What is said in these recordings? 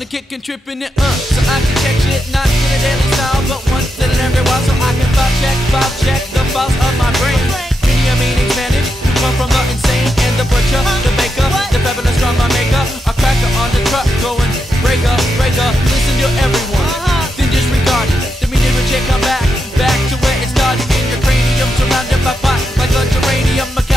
gonna kick and tripping it, uh, so I can check shit, not in a daily style, but once in every while, so I can vibe check, vibe check the files of my brain. Media meanings managed to come from the insane and the butcher, the baker, the fabulous drama maker, a cracker on the truck going breaker, breaker. Listen to everyone,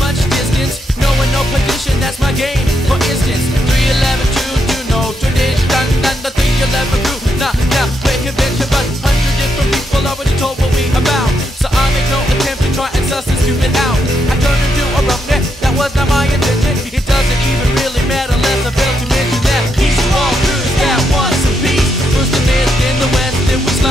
much distance. Knowing no position, that's my game. For instance, 311 true to no tradition. And the 311 crew, nah, nah, we're convention, but hundred different people already told what we about. So I make no attempt to try and substitute it out.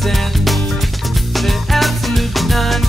There's absolutely none.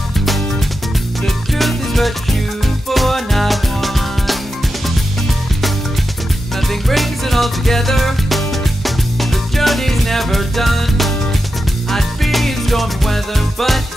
The truth is you for not one. Nothing brings it all together. The journey's never done. I'd be in stormy weather, but